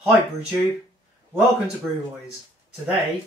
Hi BrewTube, welcome to Brew Boys. Today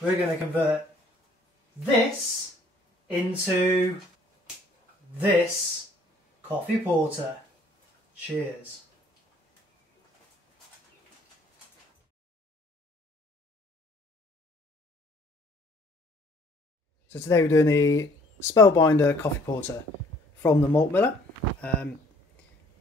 we're going to convert this into this coffee porter. Cheers. So today we're doing the Spellbinder coffee porter from the Malt Miller. Um,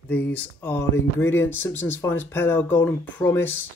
these are the ingredients. Simpson's Finest Pale Ale Golden Promise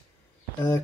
uh,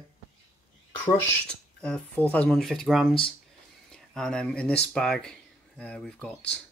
crushed, uh, 4,150 grams. And then in this bag uh, we've got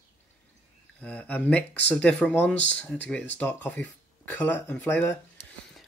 uh, a mix of different ones to give it this dark coffee colour and flavour.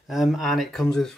Um, and it comes with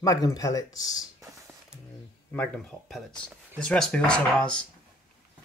Magnum pellets, uh, Magnum hot pellets. This recipe also has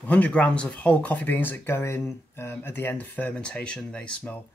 100 grams of whole coffee beans that go in um, at the end of fermentation. They smell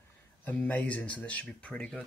amazing, so this should be pretty good.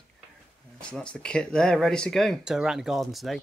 Uh, so that's the kit there, ready to go. So we're out in the garden today.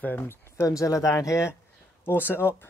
Firm, Fermzilla down here, all set up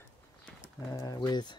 uh, with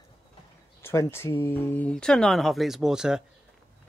20, 29 and a half litres of water,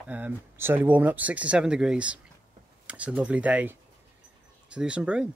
um, slowly warming up 67 degrees. It's a lovely day to do some brewing.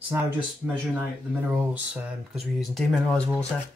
So now just measuring out the minerals um, because we're using demineralised water.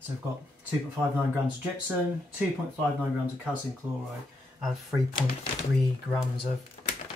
So we've got 2.59 grams of gypsum, 2.59 grams of calcium chloride and 3.3 grams of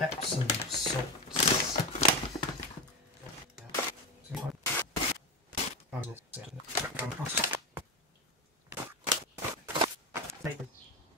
Epsom salts.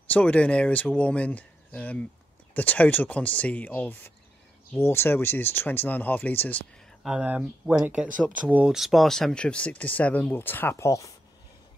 So what we're doing here is we're warming um, the total quantity of water, which is 29.5 litres, and um, when it gets up towards sparge temperature of 67 we'll tap off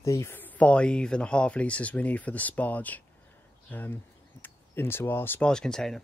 the five and a half litres we need for the sparge um, into our sparge container.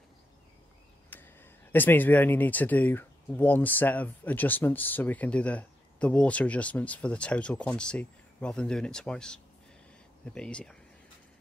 This means we only need to do one set of adjustments so we can do the, the water adjustments for the total quantity rather than doing it twice. A bit easier.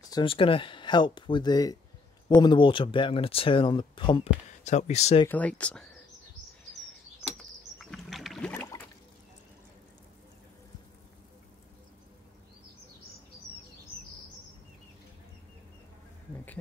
So I'm just going to help with the warming the water a bit. I'm going to turn on the pump to help recirculate.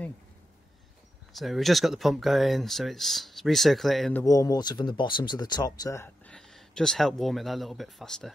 Okay. So we've just got the pump going, so it's recirculating the warm water from the bottom to the top to just help warm it that little bit faster.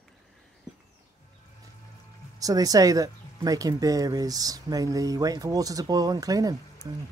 So they say that making beer is mainly waiting for water to boil and cleaning. Mm.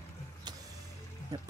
Yep.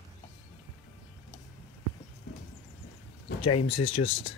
James is just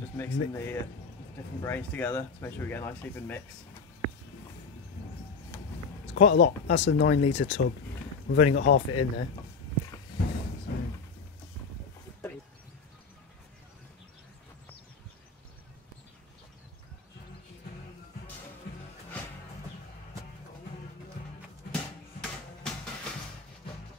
just mixing the uh, different grains together to make sure we get a nice even mix. Quite a lot. That's a nine litre tub. We've only got half it in there.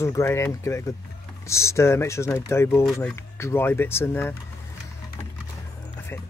All grain in, give it a good stir, make sure there's no dough balls, no dry bits in there. I think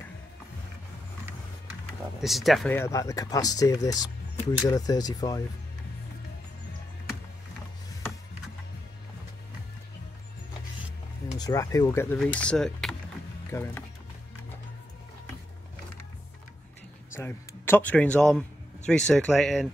this is definitely about the capacity of this Brewzilla 35. Once we're happy, we'll get the recirc going. So, top screen's on, it's recirculating,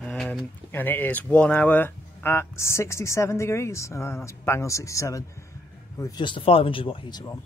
um, and it is one hour at 67 degrees. Uh, that's bang on 67 with just a 500 watt heater on.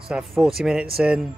So 40 minutes in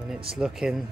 and it's looking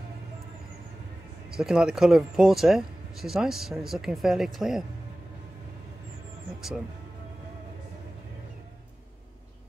it's looking like the colour of porter which is nice, and it's looking fairly clear. Excellent.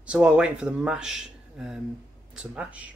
So while waiting for the mash um, to mash,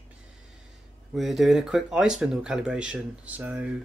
we're doing a quick iSpindel calibration. So,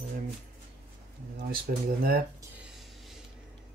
um, iSpindel in there.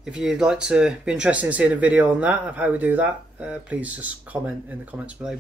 If you'd like to be interested in seeing a video on that of how we do that, uh, please just comment in the comments below.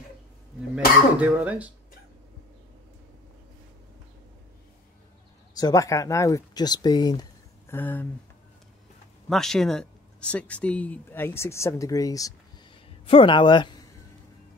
Maybe we can do one of those. So back out now, we've just been um, mashing at 68, 67 degrees for an hour.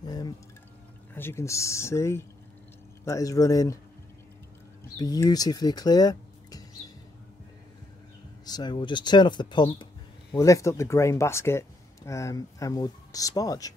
Um, as you can see, that is running beautifully clear. So we'll just turn off the pump, we'll lift up the grain basket um, and we'll sparge.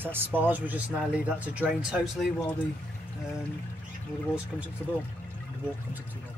So that's sparge, we'll just now leave that to drain totally while the um, while the water comes up to the boil. The water comes up to the boil.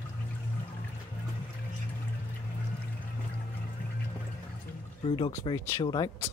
Brewdog's very chilled out.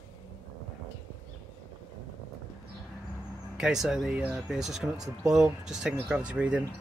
Okay, so the uh, beer's just come up to the boil, just taking the gravity reading.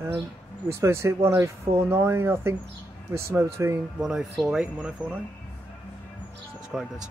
Um, we're supposed to hit 1049, I think we're somewhere between 1048 and 1049. So that's quite good.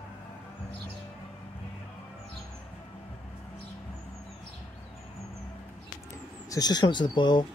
So it's just come to the boil.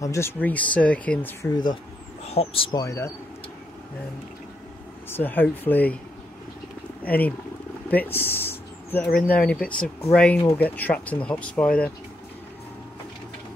I'm just recircling through the hop spider. Um, so hopefully any bits that are in there, any bits of grain will get trapped in the hop spider.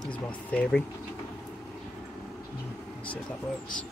This is my theory. Let's see if that works.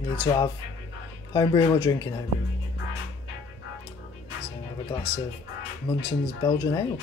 Need to have homebrew or drinking homebrew. So have a glass of Muntons Belgian Ale.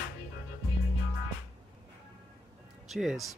Cheers.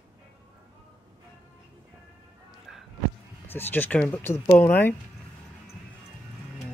This is just coming up to the boil now.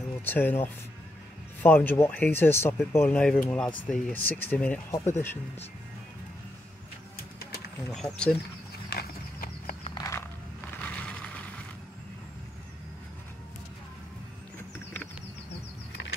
we'll turn off 500 watt heater, stop it boiling over, and we'll add the 60 minute hop additions. And the hops in.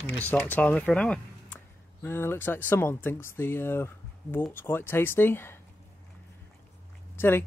And we start the timer for an hour. Uh, looks like someone thinks the uh, wort's quite tasty. Tilly.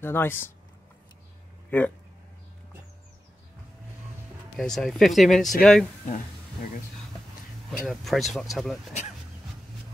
They're nice. Yeah. Okay, so 15 minutes to go. Yeah, very good. With a Protafloc tablet.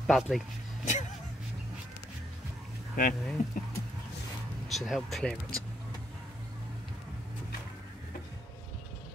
Badly. Yeah. Should help clear it.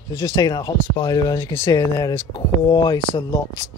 So just taking that hop spider, as you can see in there, there's quite a lot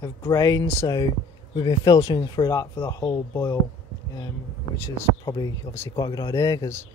of grain. So we've been filtering through that for the whole boil, um, which is probably obviously quite a good idea because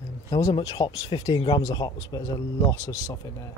um, there wasn't much hops, 15 grams of hops, but there's a lot of stuff in there.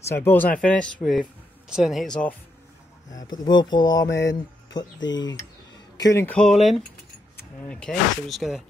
So boil's now finished. We've turned the heaters off, uh, put the whirlpool arm in, put the cooling coil in. Okay, so we're just to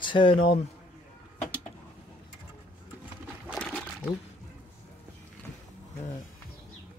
turn on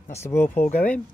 That's the whirlpool going.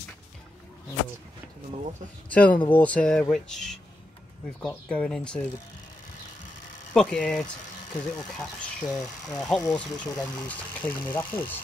We'll turn on the water. Turn on the water, which we've got going into the bucket here because it will catch uh, uh, hot water, which we'll then use to clean it afterwards.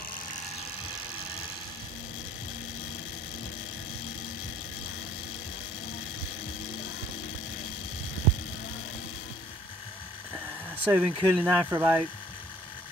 So we've been cooling now for about,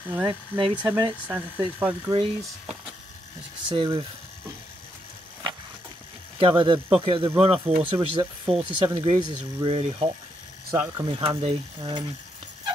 know, maybe 10 minutes, down to 35 degrees. As you can see, we've gathered a bucket of the runoff water, which is at 47 degrees. It's really hot, so that will come in handy. Um,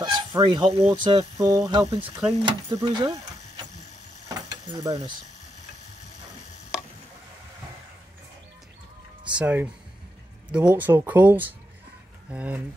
that's free hot water for helping to clean the bruiser. There's a bonus. So the Vauxhall cools. Um,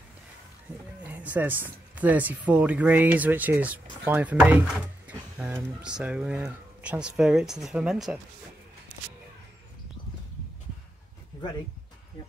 it says 34 degrees, which is fine for me. Um, so to transfer it to the fermenter. You ready? Yep.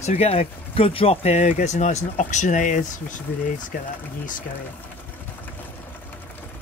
So we get a good drop here, it gets it nice and oxygenated, which we need to get that yeast going.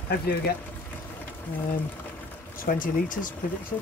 Hopefully we get um, 20 litres predicted.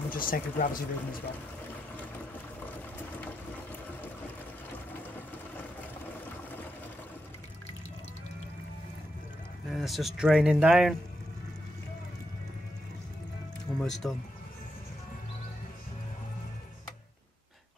We'll just take a gravity reading as well. And it's just draining down. Almost done.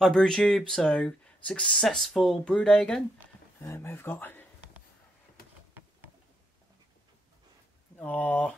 Hi Brew Tube, so successful brew day again. Um, we've got our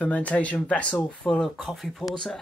fermentation vessel full of coffee porter.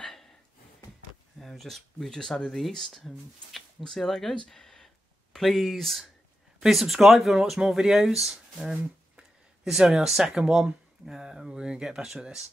Uh, we just we just added the yeast, and we'll see how that goes. Please, please subscribe if you want to watch more videos. Um, this is only our second one. Uh, we're going to get better at this.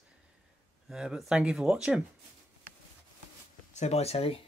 Uh, but thank you for watching. Say bye, Teddy.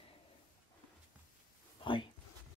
Bye.